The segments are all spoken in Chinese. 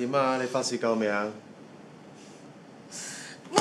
點啊？你發泄夠未啊？冇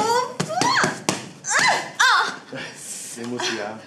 啊！你冇事啊？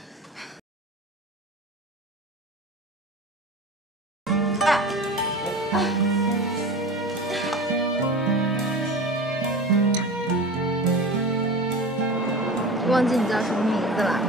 忘记你叫什么名字了？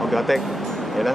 我叫阿迪，你呢？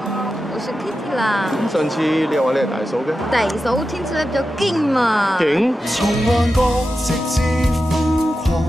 我是 Kitty 啦。咁上次你又話你係大嫂嘅？大嫂听起来比较劲嘛。勁？從幻覺直至瘋狂，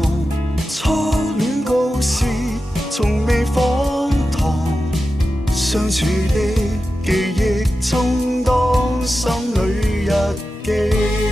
初戀告示從未荒唐，相處的記憶充當心裏日記。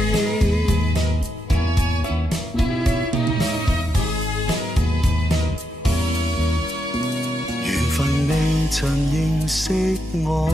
緣分未曾認識我，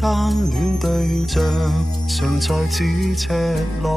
單戀對象常在咫尺內，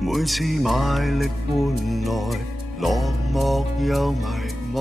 每次賣力換來落寞又迷惘。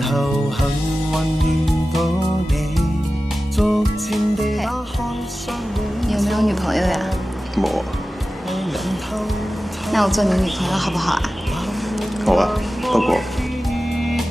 然後幸運遇到你，逐漸地打開心你有没有女朋友呀？冇啊。那我做你女朋友好不好啊？好啊，不過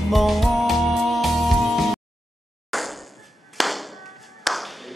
望。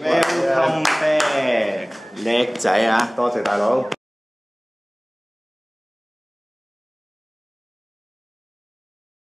Welcome back，叻仔啊！多謝大佬。